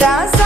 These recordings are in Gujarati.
coração.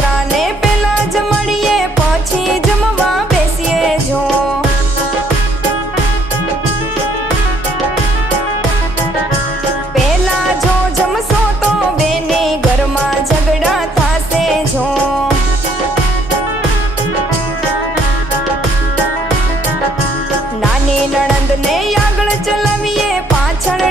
i sane pe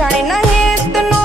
ઠાણીના હેતનો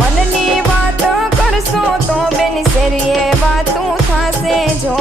મનની વાત કરશો તો બેન શેરીએ વાતું થશે જો.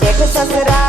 જેઠ સસરા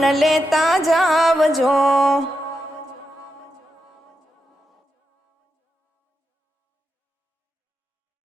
પણ લેતા જાવજો